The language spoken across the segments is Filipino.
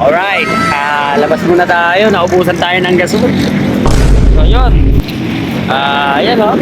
Alright, ah, labas muna tayo. Naubusan tayo ng gasol. So, yun. Ah, ayan o.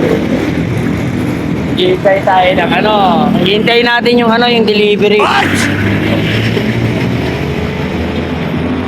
Hintay tayo ng ano. Hintay natin yung ano, yung delivery.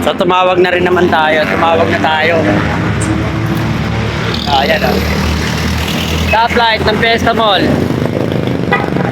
So, tumawag na rin naman tayo. Tumawag na tayo. Ah, ayan o. Stoplight ng Fiesta Mall.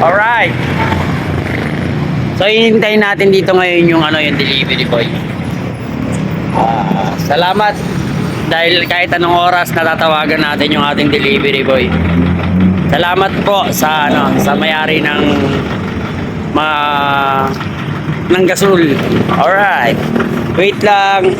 Alright. So, hihintayin natin dito ngayon yung ano, yung delivery boy. Ah, salamat dahil kahit anong oras natatawagan natin yung ating delivery boy. Salamat po sa ano, sa may-ari ng mga ng gasol. Alright. Wait lang.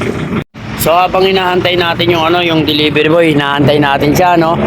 So habang inaantay natin yung ano, yung delivery boy, inaantay natin siya, no?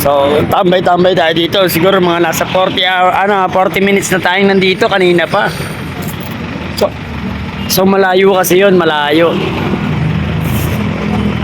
So, tambay-tambay tayo dito. Siguro mga nasa 40 hour, ano, 40 minutes na tayong nandito kanina pa. So, so malayo kasi yun, malayo.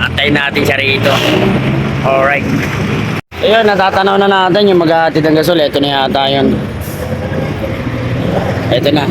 Antay natin siya rito. Alright. Ayun, natatanaw na natin yung maghahatid ng gasol. Ito na yata yun. Ito na.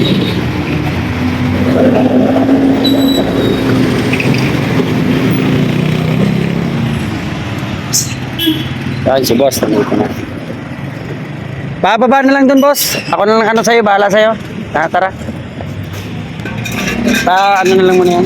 Yan si boss, nandito na. Bababa na lang dun, boss. Ako na lang ano sa'yo, bahala sa'yo. Tara, tara. Pa, ano na lang muna yan.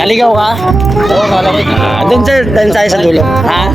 Naligaw ka? Oo, nalawit. Ah, doon sa, doon tayo sa dulo. Ha?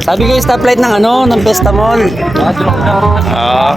Sabi ko yung stoplight ng ano, ng Pesta Mall. Oo.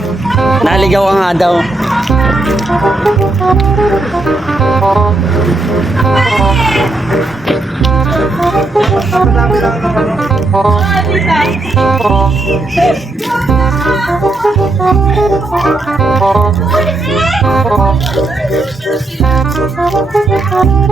Naligaw ka nga daw.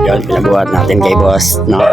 Yun, pinabuhat natin kay boss, no?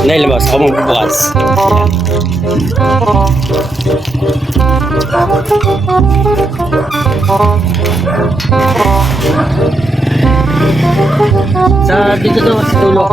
Dahil boss, ako magbubukas. Sa dito to, sa tulo.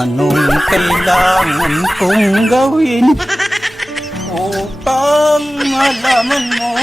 Anong kailangan kong gawin upang malaman mo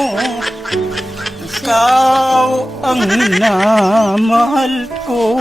ikaw ang minamahal ko?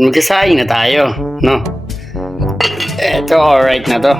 At magkasaing na tayo, no? Eto, alright na to.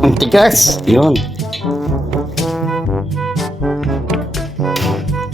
Ang tigas. Yun.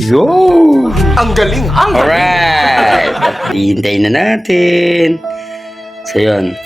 Yo! Ang galing! Ang Alright! Hihintay na natin. So, yun.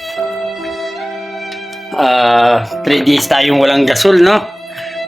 Ah, 3 days tayong walang gasol, no?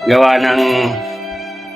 Gawa ng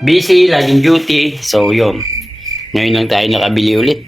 busy, laging duty. So, yun. Ngayon lang tayo nakabili ulit.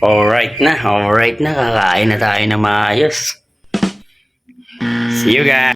Alright na, alright na. Kakain na tayo ng maayos. See you guys!